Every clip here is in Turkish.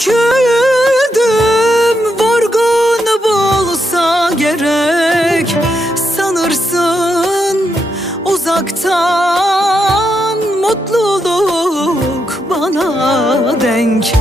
döküldüm Vurgun bulsa gerek. Sanırsın uzaktan Mutluluk bana denk.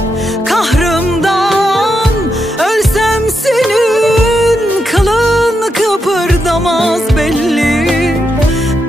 Kahrımdan ölsem senin Kılın kıpırdamaz belli.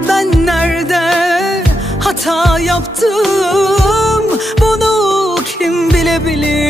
Ben nerede hata yaptım? Bunu kim bilebilir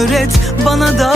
öğret bana da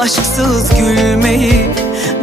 aşksız gülmeyi.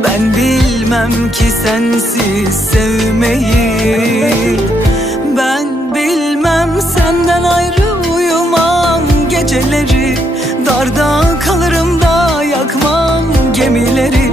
Ben bilmem ki sensiz sevmeyi. Ben bilmem senden ayrı uyumam Geceleri. Darda kalırım da yakmam gemileri.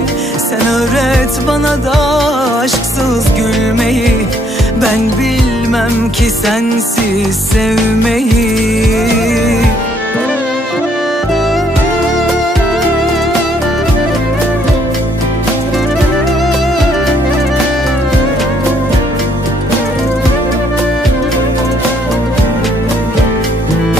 Sen öğret bana da aşksız gülmeyi. Ben bilmem ki sensiz sevmeyi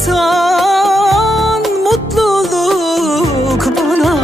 uzaktan Mutluluk bana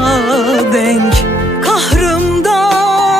denk. Kahrımdan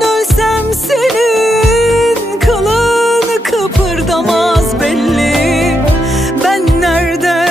ölsem senin Kılın kıpırdamaz belli. Ben nerede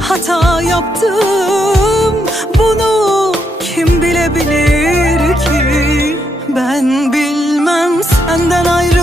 hata yaptım Bunu kim bilebilir ki? Ben bilmem senden ayrı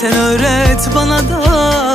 Sen öğret bana da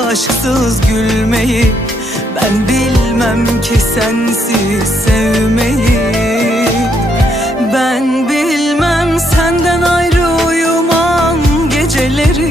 aşksız gülmeyi. Ben bilmem ki sensiz sevmeyi. Ben bilmem senden ayrı uyumam Geceleri.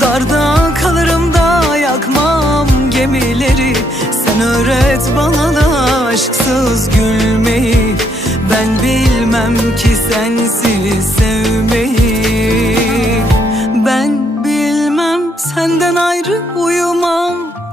Darda kalırım da yakmam gemileri. Sen öğret bana da aşksız gülmeyi. Ben bilmem ki sensiz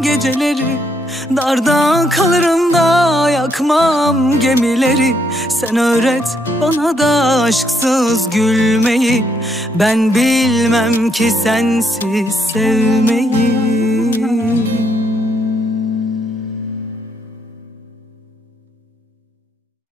Geceleri darda kalırım da yakmam gemileri. Sen öğret bana da aşksız gülmeyi. Ben bilmem ki sensiz sevmeyi